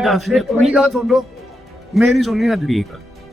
ਮੇਰੀ ਗੱਲ ਸੁਣੋ ਤੁਸੀਂ ਗੱਲ ਸੁਣ। ਲਓ ਮੇਰੀ ਸੁਣਨੀ ਨਾ ਠੀਕ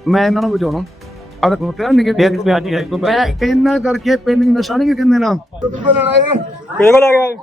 ਮੈਂ ਇਹਨਾਂ ਨੂੰ ਬਚਾਉਣਾ ਅਰ ਕੋਤੇ ਨਿਕੇ ਦੇਖ ਪਿਆ ਜੀ ਇੱਕ ਮੈਂ ਇੰਨਾ ਕਰਕੇ ਨੂੰ ਨਸ਼ਾ ਨਹੀਂ ਕਹਿੰਦੇ ਨਾ ਕਿਹਦੇ ਕੋਲ ਆ ਗਿਆ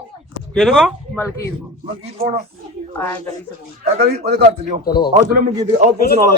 ਕਿਹਦੇ ਕੋਲ? ਮਲਕੀਤ। ਮਨਕੀਤ ਕੌਣ ਆਇਆ ਗਲੀ ਸਕੂਲ ਆ ਗਲੀ ਉਹਦੇ ਘਰ ਚਲਿਓ ਚਲੋ ਆਓ ਚਲੋ ਮਨਕੀਤ ਆਓ ਪੁੱਛ ਨਾਲ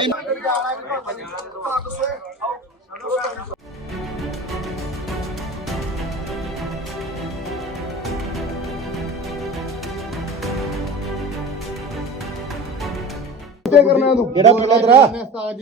ਕੀ ਕਰਨਾ ਤੂੰ? ਜਿਹੜਾ ਪਹਿਲਾਂ ਤੇਰਾ?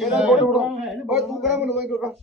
ਇਹਦਾ ਫੋਟੋ ਓਏ ਤੂੰ ਕਿਹੜਾ ਮੈਨੂੰ ਕੋਕਾ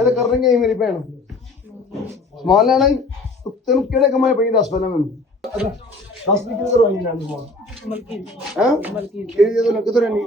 ਇਹ ਤਾਂ ਕਰਨਗੇ ਹੀ ਮੇਰੀ ਭੈਣ। ਸਮਾਨ ਲੈਣਾ ਹੀ। ਤੂੰ- ਤੈਨੂੰ ਕਿਹੜੇ ਕਮਾਏ ਪਈ ਦੱਸ ਪਹਿਲਾਂ ਮੈਨੂੰ। ਦੱਸ ਵੀ ਕਿਹਦੇ ਕਰਵਾਈ ਲੈਣੀ ਸਮਾਨ ਮਲਕੀਤ। ਹੈ? ਕਿਹੜੀ ਜਗ੍ਹਾ ਲੱਗ ਕਿੱਥੇ ਰਹਿਣੀ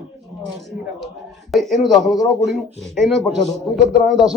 ਇਹਨੂੰ ਦਾਖਲ ਕਰੋ ਕੁੜੀ ਨੂੰ। ਇਹਨਾਂ ਨੂੰ ਪਰਚਾ ਦੋ ਤੂੰ ਕਿੱਧਰ ਆਇਆ ਦੱਸ?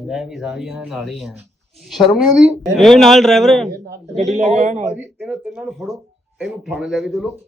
ਮੈਂ ਵੀ ਸਾਰੀ ਇਹਨਾਂ ਨਾਲ ਹੀ ਆ। ਸ਼ਰਮ ਨਹੀਂ ਆਉਂਦੀ? ਇਹ ਨਾਲ ਡਰਾਈਵਰ ਗੱਡੀ ਲੈ ਕੇ ਆਇਆ ਨਾਲ। ਇਹਨਾਂ ਤਿੰਨਾਂ ਨੂੰ ਫੜੋ। ਇਹਨੂੰ ਥਾਣੇ ਲੈ ਕੇ ਚਲੋ।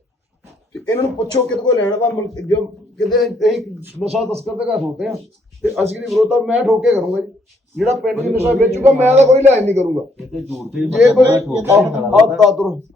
ਤੇ ਇਹਨਾਂ ਨੂੰ ਪੁੱਛੋ ਕਿਤੇ ਕੋਈ ਲੈਣਾ ਮੁਲਕ- ਜੋ ਕਿਤੇ ਅਸੀਂ ਨਸ਼ਾ ਤਸਕਰ ਦੇ ਘਰ ਹੁੰਦੇ ਆ ਤੇ ਅਸੀਂ ਦੀ ਵਿਰੋਧਤਾ ਮੈਂ ਠੋਕੇ ਕਰੂੰਗਾ ਜੀ। ਜਿਹੜਾ ਪਿੰਡ 'ਚ ਨਸ਼ਾ ਵੇਚੂਗਾ ਮੈਂ ਤਾਂ ਕੋਈ ਲੈਣ ਨਹੀਂ ਕਰੂੰਗਾ। ਤੇ ਜੇ ਕੋਈ ਆ ਦਾਦਰ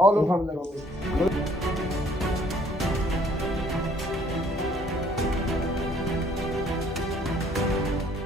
ਆ ਲੋ ਥਾਣੇ ਲੈ ਕੇ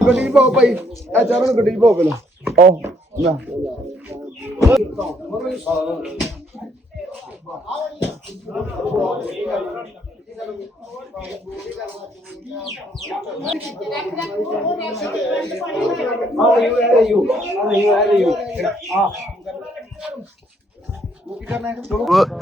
ਗੱਡੀ ਪਾਓ ਭਾਈ ਇਹ ਚਾਰਾਂ ਨੂੰ ਗੱਡੀ ਪਾਓ ਪਹਿਲਾਂ। ਆਓ ਨਾ।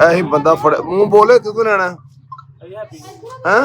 ਇਹੀ ਬੰਦਾ ਫੜ, ਮੂੰਹ ਬੋਲੇ ਕਿਉਂ ਲੈਣਾ? ਹੈ?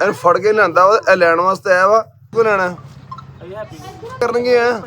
ਇਹਨੂੰ ਫੜ ਕੇ ਲਿਆਂਦਾ ਇਹ ਲੈਣ ਵਾਸਤੇ ਆਇਆ ਵਾ ਕਿਉਂ ਲੈਣਾ? ਕਰਨਗੇ ਆ।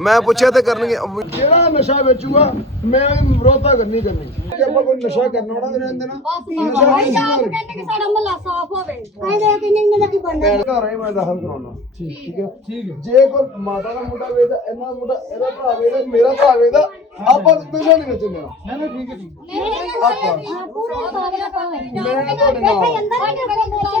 ਮੈਂ ਪੁੱਛਿਆ ਤੇ ਕਰਨਗੇ। ਜਿਹੜਾ ਨਸ਼ਾ ਵੇਚੂਗਾ ਮੈਂ ਵਿਰੋਧਤਾ ਕਰਨੀ ਕਰਨੀ। ਜੇ ਆਪਾਂ ਕੋਈ ਨਸ਼ਾ ਕਰਨਾ ਹੋਣਾ ਤੇ ਰਹਿੰਦੇ ਨਾ ਕਹਿੰਦੇ ਕਿ ਸਾਡਾ ਮਹੱਲਾ ਸਾਫ਼ ਹੋਵੇ। ਕਹਿੰਦੇ ਕਿ ਨਹੀਂ ਮੇਰਾ ਕੀ ਬਣਨਾ? ਘਰ ਆਏ ਮੈਂ ਦਾਖਲ ਕਰਾਉਣਾ। ਠੀਕ। ਹੈ? ਠੀਕ ਹੈ। ਜੇ ਕੋਈ ਮਾਤਾ ਦਾ ਮੁੰਡਾ ਵੇਚਦਾ ਇਹਨਾਂ ਦਾ ਮੁੰਡਾ ਇਹਦਾ ਭਰਾ ਵੇਚਦਾ ਮੇਰਾ ਭਰਾ ਵੇਚਦਾ ਆਪਾਂ ਨਸ਼ਾ ਨਹੀਂ ਵੇਚਣ ਨਹੀਂ ਨਹੀਂ ਠੀਕ ਹੈ ਠੀਕ ਨਹੀਂ ਪੂਰੇ ਦਾ ਕੰਮ ਹੈ ਮੈਂ ਤੁਹਾਡੇ ਨਾਲ। ਅੰਦਰ ਹੀ ਵੇਚੇ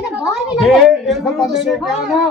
ਤੇ ਬਾਹਰ ਵੀ ਨਾ ਇਹ ਇਹ ਬੰਦੇ ਨੇ ਕਿਹਾ ਨਾ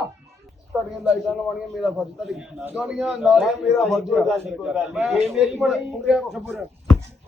ਤੁਹਾਡੀਆਂ ਲਾਈਟਾਂ ਲਵਾਉਣੀਆਂ ਮੇਰਾ ਫਰਜ਼ ਤੁਹਾਡੀ। ਗਾਲੀਆਂ ਨਾਲੀਆਂ ਮੇਰਾ ਫਰਜ਼ ਹੈ। ਮੈਂ ਮੇਰੀ ਪੂਰੇ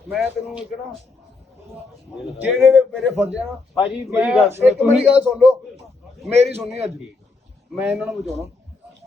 ਮੈਂ ਤੈਨੂੰ ਕਿਹੜਾ ਜਿਹੜੇ ਵੀ ਮੇਰੇ ਫਰਜ਼ ਆ ਨਾ ਭਾਜੀ ਮੇਰੀ ਗੱਲ ਸੁਣੋ ਇੱਕ ਮੇਰੀ ਗੱਲ ਸੁਣ ਲਓ। ਮੇਰੀ ਸੁਣਨੀ ਅੱਜ। ਮੈਂ ਇਹਨਾਂ ਨੂੰ ਬਚਾਉਣਾ।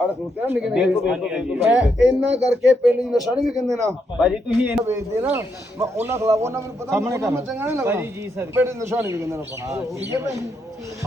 ਅੜ ਖੋਤੇ ਨਾ ਨਿਕੇ ਨਿਕੇ ਮੈਂ ਇਹਨਾਂ ਕਰਕੇ ਪਿੰਡ ਦੀ ਨਸ਼ਾ ਨਹੀਂ ਕਹਿੰਦੇ ਨਾ। ਭਾਜੀ ਤੁਸੀਂ ਇਹਨਾਂ ਵੇਚਦੇ ਨਾ ਮੈਂ ਉਹਨਾਂ ਖਿਲਾਫ ਉਹਨਾਂ ਮੈਨੂੰ ਪਤਾ ਸਾਹਮਣੇ ਚੰਗਾ ਨਹੀਂ ਲੱਗਦਾ। ਭਾਜੀ ਜੀ ਸਰ। ਪਿੰਡ ਦੀ ਨਸ਼ਾ ਨਹੀਂ ਕਹਿੰਦੇ ਆਪਾਂ। ਠੀਕ ਹੈ ਜੀ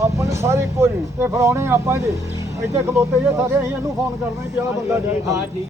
ਆਪਾਂ ਨੇ ਸਾਰੇ ਇੱਕੋ ਜਿਹੇ। ਤੇ ਫਰਾਉਣੇ ਆਪਾਂ ਜੀ ਇੱਥੇ ਖਲੋਤੇ ਜੇ ਸਾਰੇ ਅਸੀਂ ਇਹਨੂੰ ਫੋਨ ਕਰਨਾ ਕਿ ਆਹ ਬੰਦਾ ਜਾਏ। ਹਾਂ ਠੀਕ।